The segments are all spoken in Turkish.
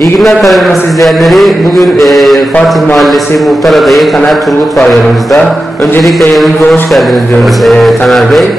İyi günler Karamas izleyenleri. Bugün e, Fatih Mahallesi Muhtar Adayı Taner Turgut var yanımızda. Öncelikle yanımıza hoş geldiniz diyoruz e, Taner Bey.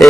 E,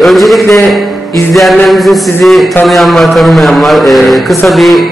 öncelikle izleyenlerimizin sizi tanıyan var, tanımayan var. E, kısa bir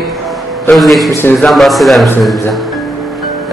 özgeçmişinizden bahseder misiniz bize?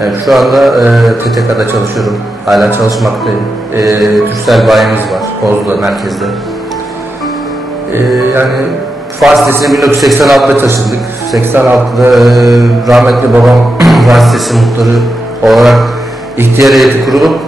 Yani şu anda e, TTK'da çalışıyorum. Hala çalışmaktayım. E, Türksel bayimiz var. Bozda merkezde. E, yani Sitesi'ne 1986'da taşındık. 86'da e, rahmetli babam Fars Sitesi muhtarı olarak ihtiyar heyeti kurulup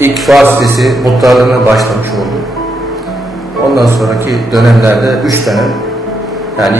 ilk Fars Sitesi muhtarlığına başlamış oldu. Ondan sonraki dönemlerde 3 dönem yani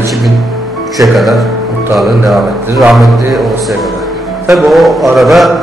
2003'e kadar muhtarlığın devam etti. Rahmetli olsaya kadar. Tabi o arada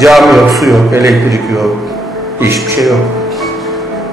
cami yok, su yok, elektrik yok, hiçbir şey yok.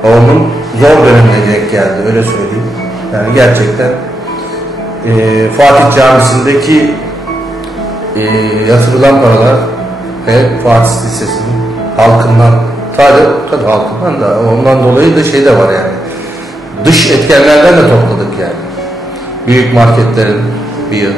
Babamın zor dönemine denk geldi, öyle söyleyeyim. Yani gerçekten e, Fatih Camisi'ndeki e, yatırılan paralar ve Fatih Lisesi'nin halkından, tabi, tabi halkından da ondan dolayı da şey de var yani. Dış etkenlerden de topladık yani. Büyük marketlerin bir yıl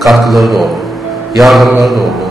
katkıları da oldu yardımları da oldu.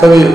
Tabii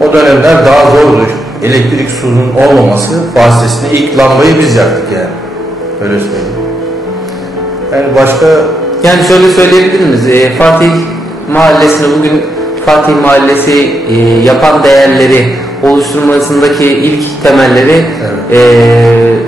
o dönemler daha zordu. Elektrik suyunun olmaması fasılesine ilk lambayı biz yaktık yani. Öyle söyleyeyim. Yani başka Yani şöyle söyleyebilir miyiz? E, Fatih Mahallesi'ni bugün Fatih Mahallesi e, yapan değerleri oluşturmasındaki ilk temelleri e,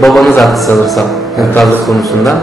babanız attı sanırsam muhtarlık konusunda.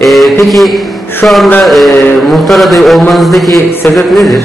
E, peki şu anda e, muhtar adayı olmanızdaki sebep nedir?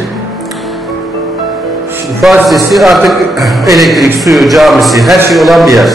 Şimdi Fatih artık elektrik, suyu, camisi her şey olan bir yer.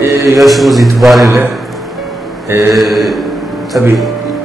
Ee, yaşımız itibariyle e, tabii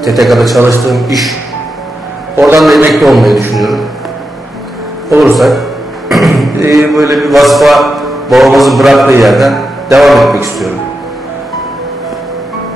TTK'da çalıştığım iş oradan da emekli olmayı düşünüyorum. Olursak e, böyle bir vasfa babamızın bıraktığı yerden devam etmek istiyorum.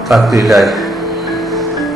Takdir.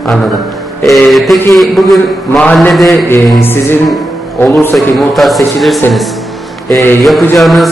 Anladım. Ee, peki bugün mahallede e, sizin olursa ki muhtar seçilirseniz e, yapacağınız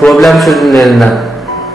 problem çözümlerinden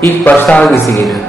ilk başta hangisi geliyor?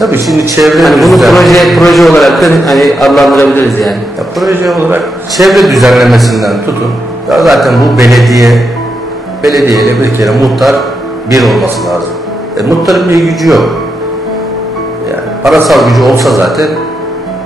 Tabii şimdi çevre Hani bunu proje proje olarak da hani adlandırabiliriz yani. Ya proje olarak çevre düzenlemesinden tutun. Ya zaten bu belediye belediyeyle bir kere muhtar bir olması lazım. E, muhtarın bir gücü yok. Yani parasal gücü olsa zaten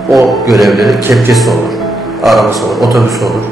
o görevleri kepçesi olur, arabası olur, otobüsü olur.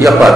Yapar.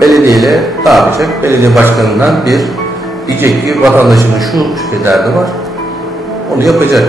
Belediyeyle ne yapacak? Belediye başkanından bir diyecek ki vatandaşının şu şey derdi var. Onu yapacak.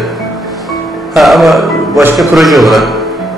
Ha ama başka proje olarak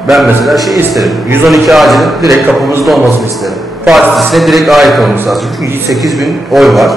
ben mesela şey isterim. 112 acilin direkt kapımızda olmasını isterim. Fatih'sine direkt ait olması lazım. Çünkü 8 bin oy var.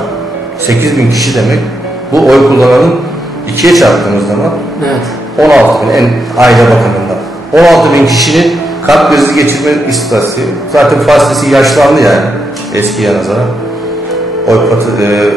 8 bin kişi demek. Bu oy kullananın ikiye çarptığımız zaman Evet. 16 bin en aile bakımından. 16 bin kişinin kalp krizi geçirme istatistiği. Zaten Fatih'si yaşlandı yani eskiye nazaran. Oy patı e,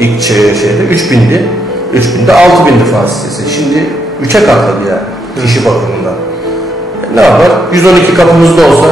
ilk şey, şeyde 3 bindi. 3 binde 6 bindi Fatih'si. Şimdi 3'e katladı yani kişi bakımından. Ne yapar? 112 kapımızda olsa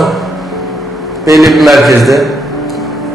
belli bir merkezde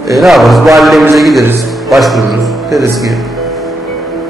e, ne yaparız? Valiliğimize gideriz, başvururuz. Deriz ki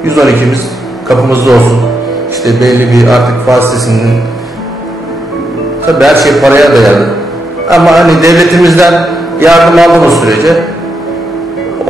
112'miz kapımızda olsun. İşte belli bir artık fasitesinin tabii her şey paraya dayalı. Ama hani devletimizden yardım aldığımız sürece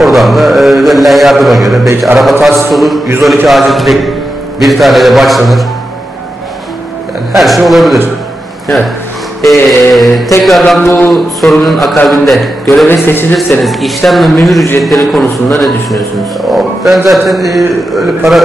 oradan da e, verilen yardıma göre belki araba tahsis olur, 112 acil direkt bir taneyle başlanır. Yani her şey olabilir. Evet. Ee, tekrardan bu sorunun akabinde göreve seçilirseniz işlem ve mühür ücretleri konusunda ne düşünüyorsunuz? Ben zaten e, öyle para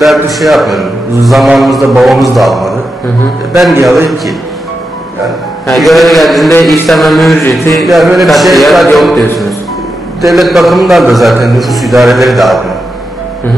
derdi şey yapmıyorum. Zamanımızda babamız da almadı. E, Ben niye alayım ki? Yani Yani göreve geldiğinde işlem ve mühür ücreti Yani böyle bir şey yok diyorsunuz. Devlet bakımından da zaten nüfus idareleri de almıyor.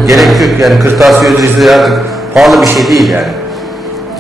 Gerek yok yani kırtasiye ücreti artık pahalı bir şey değil yani.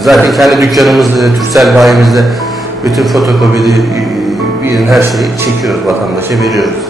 Zaten kendi dükkanımızda, Türksel bayimizde bütün fotokopili e, bir her şeyi çekiyoruz vatandaşa veriyoruz.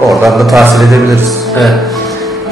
Oradan da tahsil edebiliriz. Evet.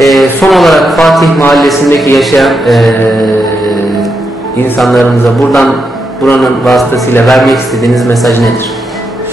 Ee, son olarak Fatih Mahallesi'ndeki yaşayan ee, insanlarımıza buradan buranın vasıtasıyla vermek istediğiniz mesaj nedir?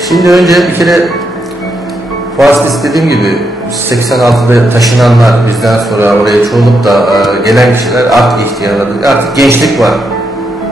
Şimdi önce bir kere Fas istediğim gibi 86'da taşınanlar bizden sonra oraya çoğunlukla e, gelen kişiler artık ihtiyarladı. Artık gençlik var.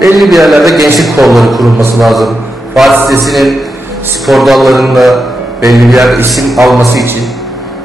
belli bir yerlerde gençlik kolları kurulması lazım. Fatih sitesinin spor dallarında belli bir yerde isim alması için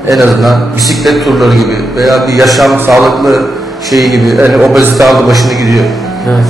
en azından bisiklet turları gibi veya bir yaşam sağlıklı şeyi gibi yani obezite aldı başını gidiyor Evet.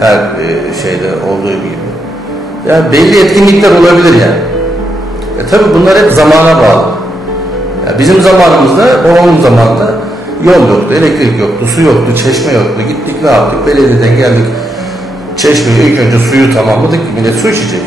her e, şeyde olduğu gibi. Yani belli etkinlikler olabilir yani. E tabi bunlar hep zamana bağlı. Ya bizim zamanımızda, babamın zamanında yol yoktu, elektrik yoktu, su yoktu, çeşme yoktu. Gittik ne yaptık? Belediyeden geldik. Çeşmeye ilk önce suyu tamamladık ki millet su içecek.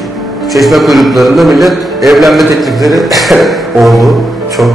Çeşme kuyruklarında millet evlenme teklifleri oldu. Çok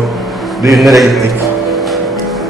düğünlere gittik.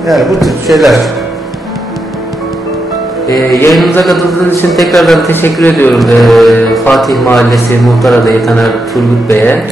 Yani bu tip şeyler. E, yayınımıza katıldığınız için tekrardan teşekkür ediyorum e, Fatih Mahallesi Muhtar Adayı Taner Turgut Bey'e.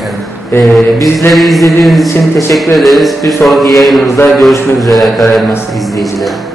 E, bizleri izlediğiniz için teşekkür ederiz. Bir sonraki yayınımızda görüşmek üzere Karayelmaz izleyicileri.